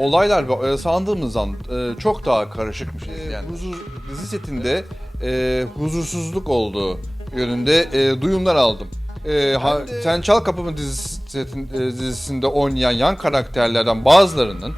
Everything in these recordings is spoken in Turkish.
olaylar e, sandığımızdan e, çok daha karışıkmış izleyenler. Huzur dizi setinde e, huzursuzluk olduğu yönünde e, duyumlar aldım. E, ha, Sen Çal Kapımı dizisi, setin- e, dizisinde oynayan yan karakterlerden bazılarının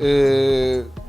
e,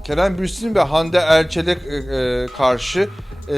Kerem Bürsin ve Hande Erçel'e e, e, karşı e,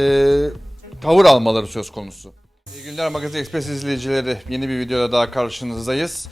tavır almaları söz konusu. İyi günler Magazin Express izleyicileri. Yeni bir videoda daha karşınızdayız.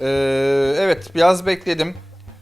Ee, evet biraz bekledim.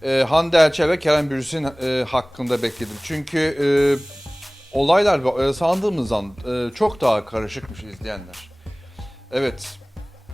Ee, Hande Erçel ve Kerem Bürsin e, hakkında bekledim. Çünkü e, olaylar e, sandığımızdan e, çok daha karışıkmış izleyenler. Evet.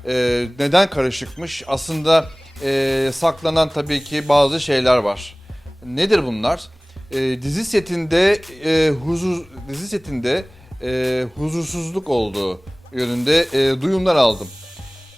E, neden karışıkmış? Aslında e, saklanan tabii ki bazı şeyler var. Nedir bunlar? E, dizi setinde e, huzur dizi setinde e, huzursuzluk olduğu yönünde e, duyumlar aldım.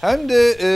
Hem de e,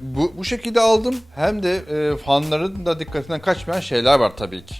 bu, bu şekilde aldım hem de e, fanların da dikkatinden kaçmayan şeyler var tabii ki.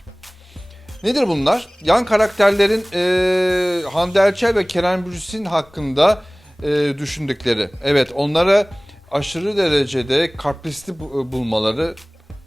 Nedir bunlar? Yan karakterlerin e, Hande Erçel ve Kerem Bürsin hakkında e, düşündükleri. Evet onlara aşırı derecede kaprisli bu- bulmaları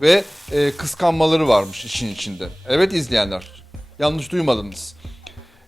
ve e, kıskanmaları varmış işin içinde. Evet izleyenler yanlış duymadınız.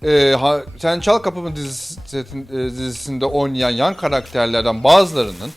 E, ha, Sen Çal Kapımı dizisi, e, dizisinde oynayan yan karakterlerden bazılarının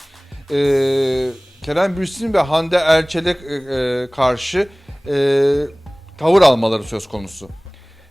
e, Kerem Bürsin ve Hande Erçel'e e, e, karşı e, tavır almaları söz konusu.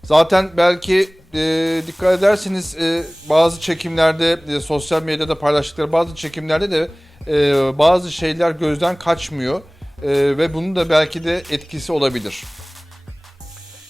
Zaten belki e, dikkat ederseniz e, bazı çekimlerde, e, sosyal medyada paylaştıkları bazı çekimlerde de e, bazı şeyler gözden kaçmıyor E, ve bunun da belki de etkisi olabilir.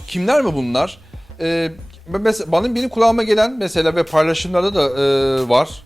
Kimler mi bunlar? E, mesela bana benim kulağıma gelen mesela ve paylaşımlarda da e, var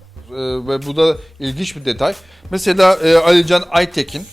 ve bu da ilginç bir detay. Mesela e, Alican Aytekin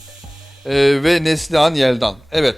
e, ve Neslihan Yeldan. Evet.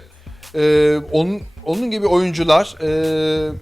E, onun onun gibi oyuncular e,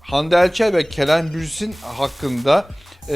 Hande Erçel ve Kerem Bürsin hakkında e,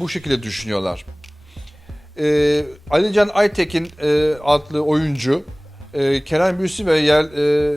bu şekilde düşünüyorlar. E, Alican Aytekin e, adlı oyuncu e, Kerem Bürsin ve Yer, e,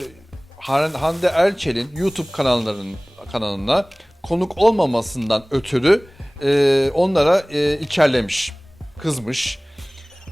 Han- Hande Erçel'in YouTube kanallarının kanalına konuk olmamasından ötürü e, onlara e, içerlemiş, kızmış.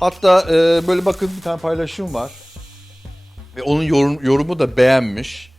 Hatta e, böyle bakın bir tane paylaşım var ve onun yorum, yorumu da beğenmiş.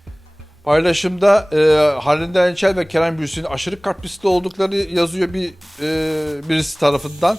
Paylaşımda e, Hande Erçel ve Kerem Bürsin'in aşırı kaprisli oldukları yazıyor bir e, birisi tarafından.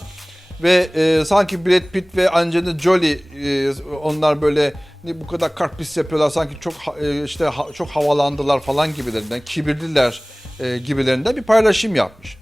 Ve e, sanki Brad Pitt ve Angelina Jolie e, onlar böyle ne bu kadar karpris yapıyorlar sanki çok e, işte ha- çok havalandılar falan gibilerinden kibirliler e, gibilerinden bir paylaşım yapmış.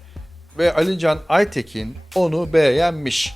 Ve Alican Aytekin onu beğenmiş.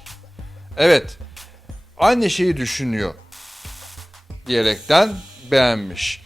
Evet. Aynı şeyi düşünüyor diyerekten beğenmiş.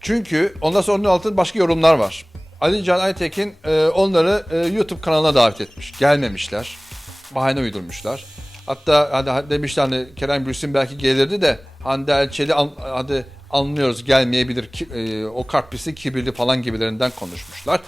Çünkü ondan sonra onun altında başka yorumlar var. Ali Can Aytekin e, onları e, YouTube kanalına davet etmiş. Gelmemişler. Bahane uydurmuşlar. Hatta hadi demişler hani Kerem Bürsin belki gelirdi de Hande Erçel'i an, hadi anlıyoruz gelmeyebilir. Ki, e, o karpisi kibirli falan gibilerinden konuşmuşlar.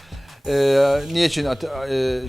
E, niçin e,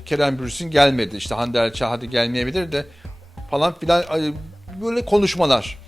Kerem Bürsin gelmedi? İşte Hande Erçel hadi gelmeyebilir de falan filan böyle konuşmalar.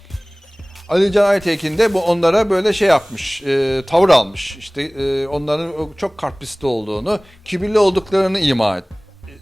Ali Can Aytekin de bu onlara böyle şey yapmış, e, tavır almış. İşte e, onların çok karpiste olduğunu, kibirli olduklarını ima et-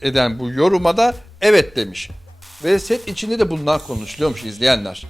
eden bu yoruma da evet demiş. Ve set içinde de bunlar konuşuluyormuş izleyenler.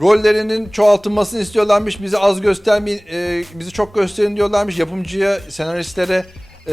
Rollerinin çoğaltılmasını istiyorlarmış, bizi az göstermeyin, e, bizi çok gösterin diyorlarmış. Yapımcıya, senaristlere e,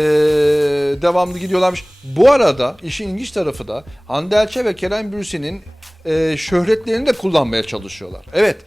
devamlı gidiyorlarmış. Bu arada işin ilginç tarafı da Hande Erçel ve Kerem Bürsin'in e, şöhretlerini de kullanmaya çalışıyorlar. Evet,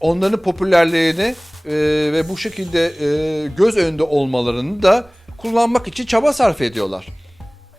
onların popülerliğini e, ve bu şekilde e, göz önünde olmalarını da kullanmak için çaba sarf ediyorlar.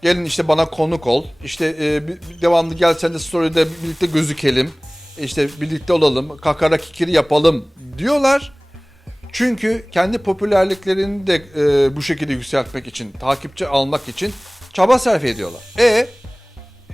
Gelin işte bana konuk ol. İşte e, devamlı gel sen de story'de birlikte gözükelim. İşte birlikte olalım. Kakara kikiri yapalım diyorlar. Çünkü kendi popülerliklerini de e, bu şekilde yükseltmek için, takipçi almak için çaba sarf ediyorlar. E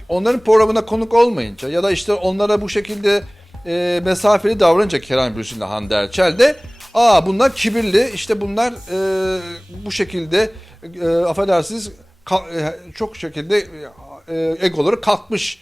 onların programına konuk olmayınca ya da işte onlara bu şekilde e, mesafeli davranınca Kerem Bürsin ile Hande Erçel de aa bunlar kibirli işte bunlar e, bu şekilde e, affedersiniz ka- e, çok şekilde e, egoları kalkmış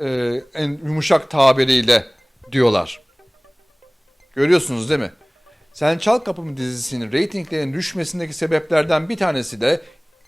e, en yumuşak tabiriyle diyorlar. Görüyorsunuz değil mi? Sen Çal Kapımı dizisinin reytinglerinin düşmesindeki sebeplerden bir tanesi de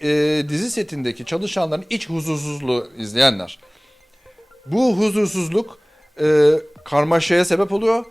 e, dizi setindeki çalışanların iç huzursuzluğu izleyenler. Bu huzursuzluk e, karmaşaya sebep oluyor.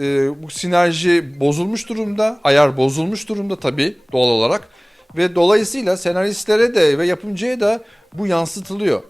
e, bu sinerji bozulmuş durumda, ayar bozulmuş durumda tabii doğal olarak. Ve dolayısıyla senaristlere de ve yapımcıya da bu yansıtılıyor.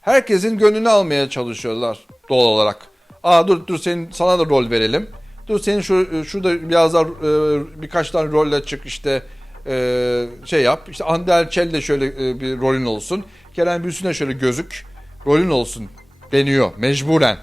Herkesin gönlünü almaya çalışıyorlar doğal olarak. Aa dur dur senin sana da rol verelim. Dur senin şu şurada biraz daha e, birkaç tane rolle çık işte e, şey yap. İşte Hande Erçel de şöyle e, bir rolün olsun. Kerem Bürsin'e şöyle gözük rolün olsun deniyor mecburen.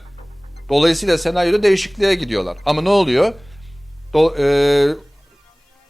Dolayısıyla senaryoda değişikliğe gidiyorlar. Ama ne oluyor? Do, e,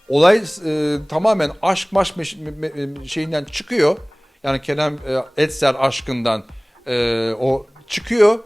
olay e, tamamen aşk maş şeyinden çıkıyor. Yani Kerem e, Etser aşkından e, o çıkıyor.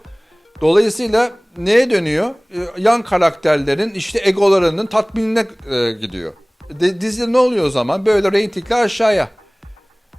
Dolayısıyla neye dönüyor? E, yan karakterlerin işte egolarının tatminine e, gidiyor. De, dizide ne oluyor o zaman? Böyle reytingler aşağıya.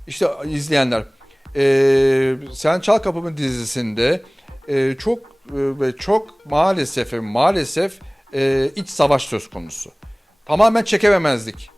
İşte izleyenler. E, Sen Çal Kapımı dizisinde e, çok e, ve çok maalesef ve maalesef e, iç savaş söz konusu. Tamamen çekememezlik.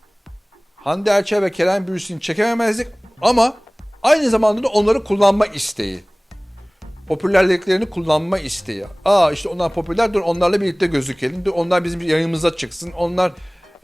Hande Erçel ve Kerem Bürsin çekememezlik ama aynı zamanda da onları kullanma isteği. Popülerliklerini kullanma isteği. Aa işte onlar popüler dur onlarla birlikte gözükelim. Dur onlar bizim yayınımıza çıksın. Onlar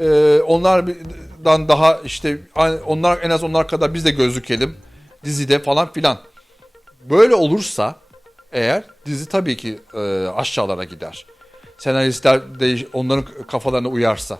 e, onlardan daha işte onlar en az onlar kadar biz de gözükelim dizide falan filan. Böyle olursa eğer dizi tabii ki e, aşağılara gider. Senaristler de onların kafalarına uyarsa.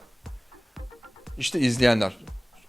İşte izleyenler.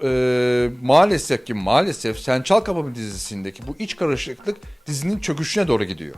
Ee, maalesef ki maalesef Sen Çal Kapımı dizisindeki bu iç karışıklık dizinin çöküşüne doğru gidiyor.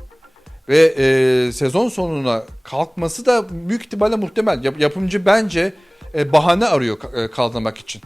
Ve e, sezon sonuna kalkması da büyük ihtimalle muhtemel. Yap- yapımcı bence e, bahane arıyor e, kaldırmak için.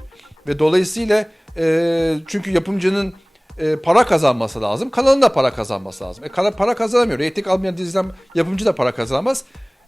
Ve dolayısıyla e, çünkü yapımcının e, para kazanması lazım. Kanalın da para kazanması lazım. E, kana- para kazanamıyor. Reyting almayan diziden yapımcı da para kazanamaz.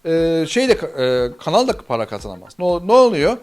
E, şey de e, kanal da para kazanamaz. Ne, ne oluyor?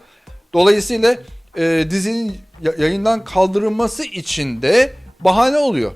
Dolayısıyla e, dizinin ya- yayından kaldırılması için de bahane oluyor.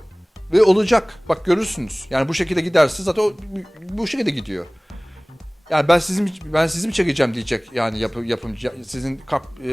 Ve olacak. Bak görürsünüz. Yani bu şekilde giderse zaten o, bu şekilde gidiyor. Yani ben sizin ben sizi mi çekeceğim diyecek yani yapı, yapımcı sizin kap, e,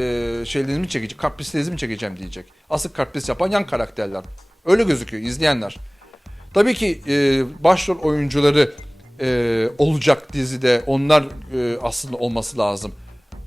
şeylerinizi mi çekecek, kaprislerinizi mi çekeceğim diyecek. Asıl kapris yapan yan karakterler. Öyle gözüküyor izleyenler. Tabii ki e, başrol oyuncuları e, olacak dizide. Onlar e, aslında olması lazım.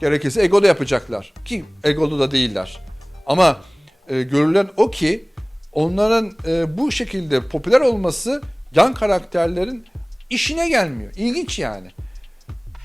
Gerekirse Ego'da yapacaklar. Ki Ego'da da değiller. Ama e, görülen o ki onların e, bu şekilde popüler olması yan karakterlerin işine gelmiyor. İlginç yani.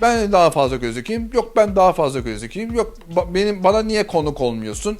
Ben daha fazla gözükeyim. Yok ben daha fazla gözükeyim. Yok ba- benim bana niye konuk olmuyorsun?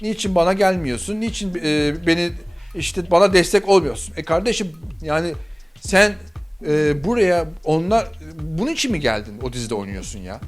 Niçin bana gelmiyorsun? Niçin e, beni işte bana destek olmuyorsun? E kardeşim yani sen e, buraya onlar bunun için mi geldin o dizide oynuyorsun ya?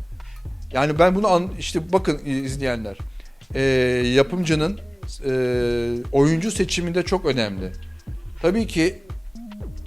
Yani ben bunu an, işte bakın izleyenler e, yapımcının e, oyuncu seçiminde çok önemli. Tabii ki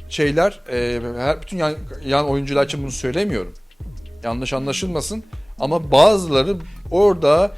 şeyler e, her bütün yan, yan oyuncular için bunu söylemiyorum. Yanlış anlaşılmasın ama bazıları orada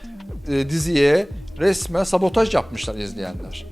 e, diziye resmen sabotaj yapmışlar izleyenler.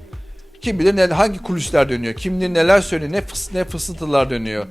Kim bilir ne, hangi kulisler dönüyor, kim bilir neler söylüyor, ne, fıs, ne fısıltılar dönüyor,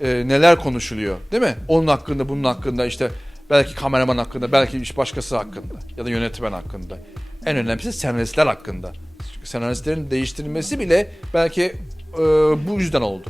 e, neler konuşuluyor değil mi? Onun hakkında, bunun hakkında işte belki kameraman hakkında, belki iş başkası hakkında ya da yönetmen hakkında. En önemlisi senaristler hakkında. Çünkü senaristlerin değiştirilmesi bile belki e, bu yüzden oldu.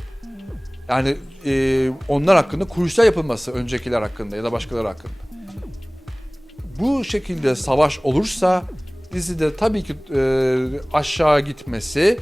Yani e, onlar hakkında kulisler yapılması öncekiler hakkında ya da başkaları hakkında. Bu şekilde savaş olursa dizide tabii ki e, aşağı gitmesi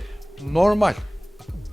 normal.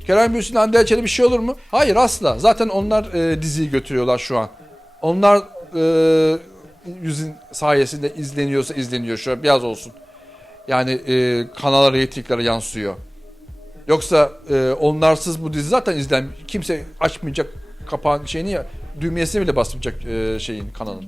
Kerem Bürsin, Hande bir şey olur mu? Hayır asla. Zaten onlar e, diziyi götürüyorlar şu an. Onlar e, yüzün sayesinde izleniyorsa izleniyor. Şöyle biraz olsun. Yani e, kanala reytinglere yansıyor. Yoksa e, onlarsız bu dizi zaten izlen kimse açmayacak kapağın şeyini ya düğmesine bile basmayacak e, şeyin kanalın.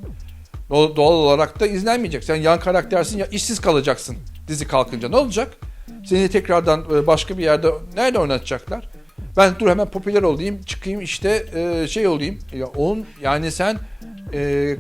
Doğal, olarak da izlenmeyecek. Sen yan karaktersin ya işsiz kalacaksın dizi kalkınca. Ne olacak? Seni tekrardan e, başka bir yerde nerede oynatacaklar? Ben dur hemen popüler olayım, çıkayım işte e, şey olayım. Ya on yani sen e,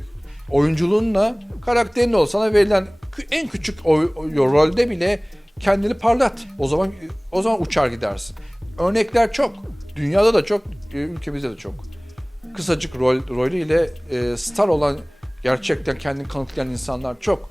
oyunculuğunla karakterin ol. Sana verilen en küçük oy, oy- rolde bile kendini parlat. O zaman o zaman uçar gidersin. Örnekler çok. Dünyada da çok, e, ülkemizde de çok. Kısacık rol rolüyle e, star olan gerçekten kendini kanıtlayan insanlar çok.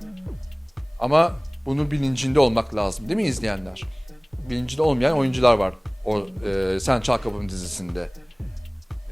Ama bunun bilincinde olmak lazım değil mi izleyenler? Bilincinde olmayan oyuncular var o e, Sen Çal Kapımı dizisinde.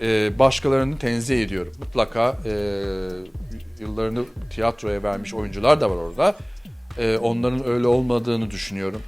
E, başkalarını tenzih ediyorum. Mutlaka e, yıllarını tiyatroya vermiş oyuncular da var orada. E, onların öyle olmadığını düşünüyorum.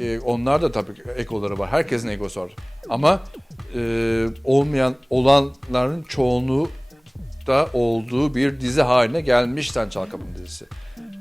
E, onlar da tabii egoları var. Herkesin egosu var. Ama e, olmayan olanların çoğunluğu da olduğu bir dizi haline gelmiş Sen Çal Kapım dizisi.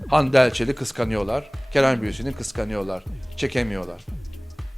Hande Erçel'i kıskanıyorlar. Kerem Bürsin'i kıskanıyorlar. Çekemiyorlar.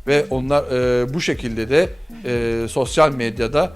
Ve onlar e, bu şekilde de e, sosyal medyada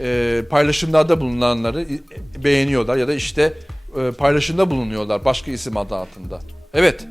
e, paylaşımlarda bulunanları e, beğeniyorlar ya da işte e, paylaşımda bulunuyorlar başka isim adı altında. Evet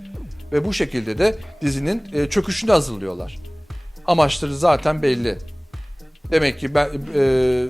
ve bu şekilde de dizinin e, çöküşünü hazırlıyorlar. Amaçları zaten belli. Demek ki ben e,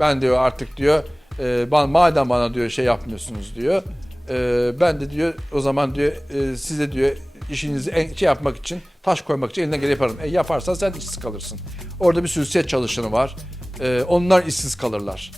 ben diyor artık diyor e, ben, madem bana diyor şey yapmıyorsunuz diyor e, ben de diyor o zaman diyor e, size diyor işinizi en, şey yapmak için taş koymak için elinden geleni yaparım. E, yaparsan sen işsiz kalırsın. Orada bir sürü set çalışanı var. E, onlar işsiz kalırlar.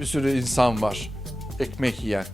Bir sürü insan var. Ekmek yiyen.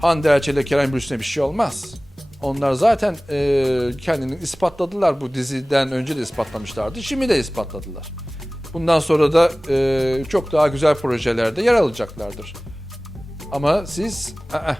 Hande Erçel'e Kerem Bürsin'e bir şey olmaz. Onlar zaten e, kendini ispatladılar bu diziden önce de ispatlamışlardı. Şimdi de ispatladılar. Bundan sonra da e, çok daha güzel projelerde yer alacaklardır. Ama siz ı-ı,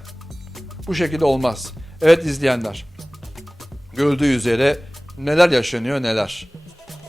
bu şekilde olmaz. Evet izleyenler. Gördüğü üzere neler yaşanıyor neler.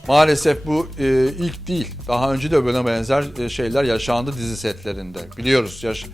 Maalesef bu e, ilk değil. Daha önce de böyle benzer e, şeyler yaşandı dizi setlerinde. Biliyoruz, yaş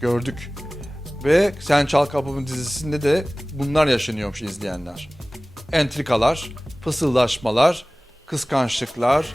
gördük. Ve Sen Çal Kapımı dizisinde de bunlar yaşanıyormuş izleyenler. Entrikalar, fısıldaşmalar, kıskançlıklar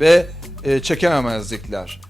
ve e, çekememezlikler.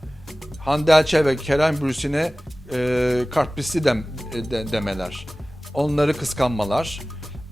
Hande Erçel ve Kerem Bürsin'e e, kartpisti dem, e, de- demeler. Onları kıskanmalar.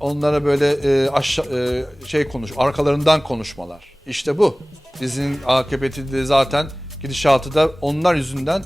Onlara böyle e, aşağı, e, şey konuş, arkalarından konuşmalar. İşte bu. Dizinin akıbeti de zaten gidişatı da onlar yüzünden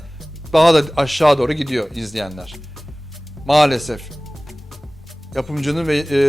daha da aşağı doğru gidiyor izleyenler. Maalesef yapımcının ve e,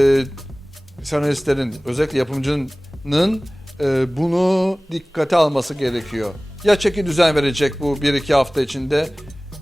senaristlerin özellikle yapımcının e, bunu dikkate alması gerekiyor. Ya çeki düzen verecek bu bir iki hafta içinde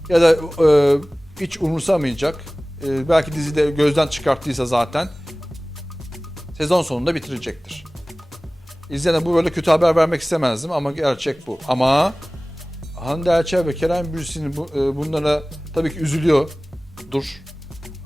ya da e, hiç umursamayacak. E, belki dizide gözden çıkarttıysa zaten sezon sonunda bitirecektir. İzleyene bu böyle kötü haber vermek istemezdim ama gerçek bu. Ama Hande Erçel ve Kerem Bürsin e, bunlara tabii ki üzülüyordur.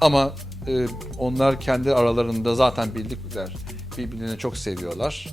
Ama e, onlar kendi aralarında zaten bildikler. Birbirlerini çok seviyorlar.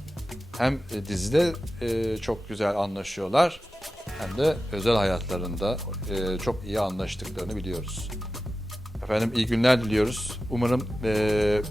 Hem e, dizide çok güzel anlaşıyorlar hem de özel hayatlarında çok iyi anlaştıklarını biliyoruz. Efendim iyi günler diliyoruz. Umarım e,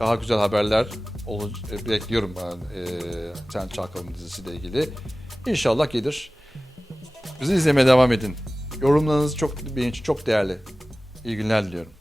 daha güzel haberler ol- e, bekliyorum ben e, Sen Çakalım dizisiyle ilgili. İnşallah gelir. Bizi izlemeye devam edin. Yorumlarınız çok benim için çok değerli. İyi günler diliyorum.